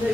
When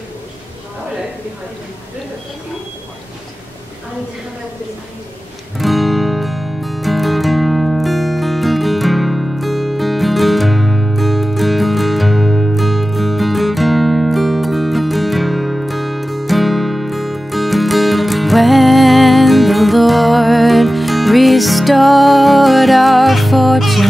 the Lord restored our fortunes,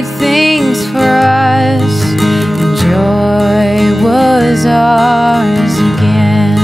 great things for us. and Joy was ours again.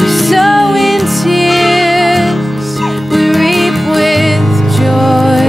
We sow in tears, we reap with joy.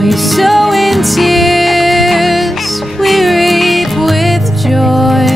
We sow in tears, we reap with joy.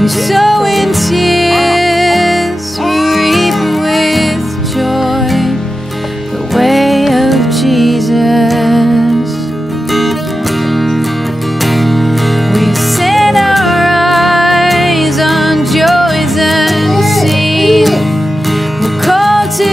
We sow in tears,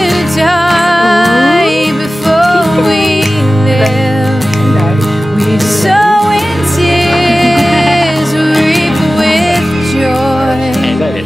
Yes,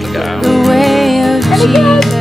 the way of Jesus.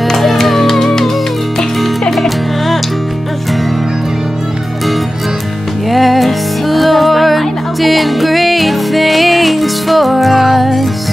Yes, Lord did great things for us,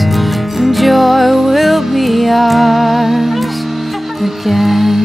and joy will be ours again.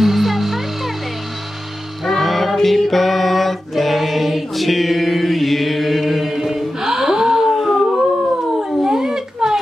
Happy birthday to you. Oh, look, my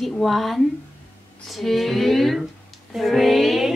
it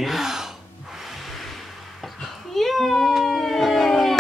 yeah. Yay!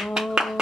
Oh.